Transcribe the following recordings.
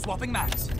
Swapping max.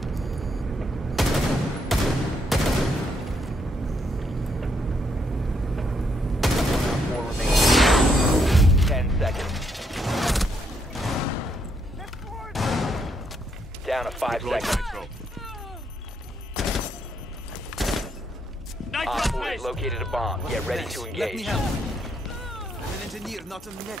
Located a bomb. Get ready to engage. Let me help. I'm an engineer, not a medic.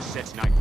Set nitro.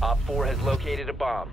Op 4 has located a bomb.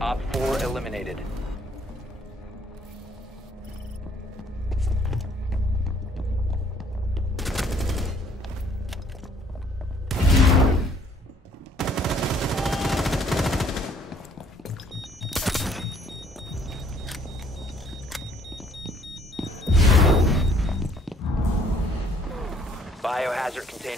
Op 4 eliminated.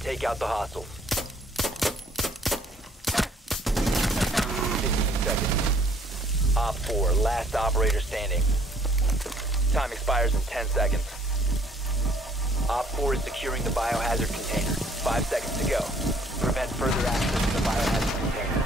Take out the hostiles. 15 seconds. Op 4, last operator standing. Time expires in 10 seconds. Op 4 is securing the biohazard container. 5 seconds to go. Prevent further access to the biohazard container.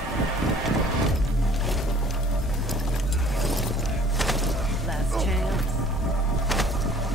Last chance.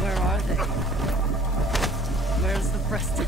Where are they? Where's the rest of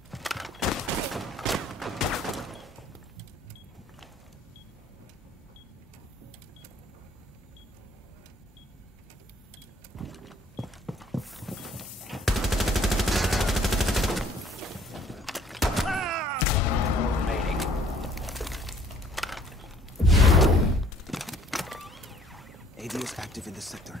sector.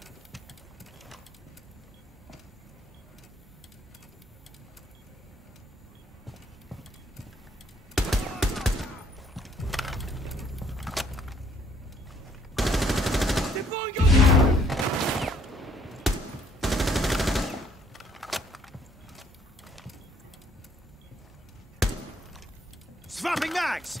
Swapping mags!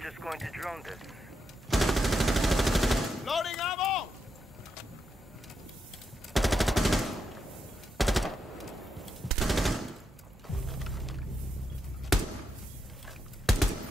Just going to drone this. Loading ammo!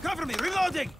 Cover me, reloading!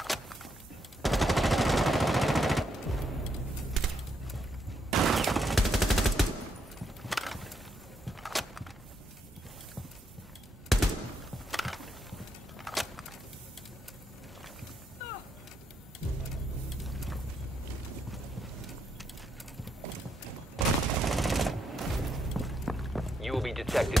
Detected.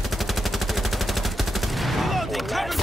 Reloading! Cover me!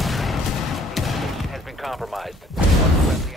Has been compromised. One friendly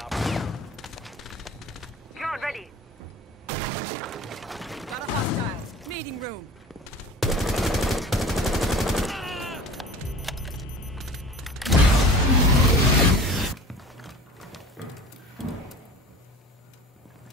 ready. Got a hostile. Meeting room.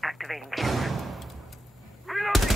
Activating camera. Reloading!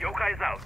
Yokai's out.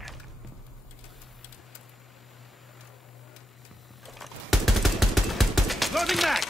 Loading back!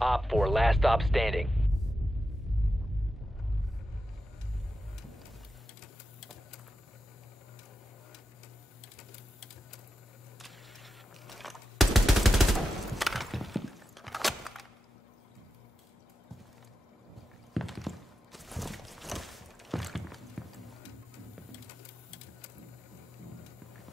Op 4, last stop standing.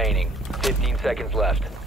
Remaining. 15 seconds left.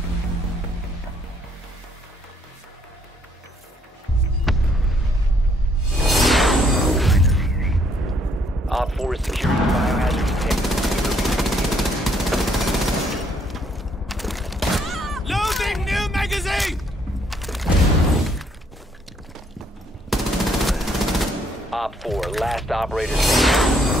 Op 4, last operator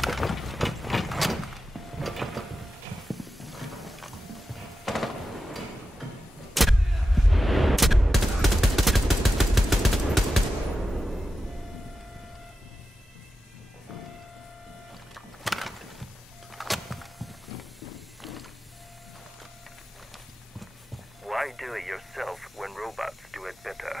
only yourself when robots do it better.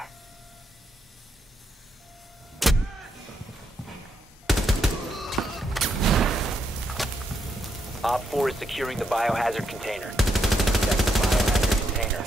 Op 4 is securing the biohazard container. Protect the biohazard container.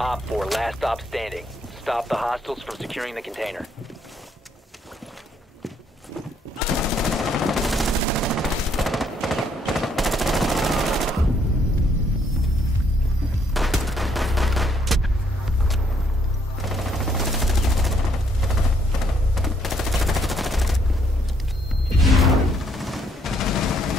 Op 4, last stop standing. Stop the hostiles from securing the container.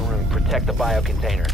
the room. Protect the biocontainer.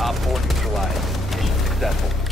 Op 4 neutralized. Mission successful.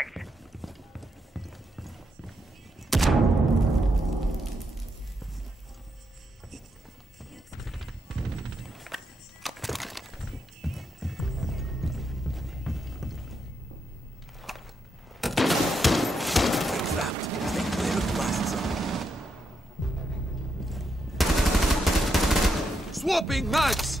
whopping max!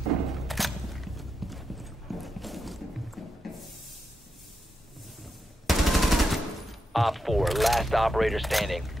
Op 4, last operator standing.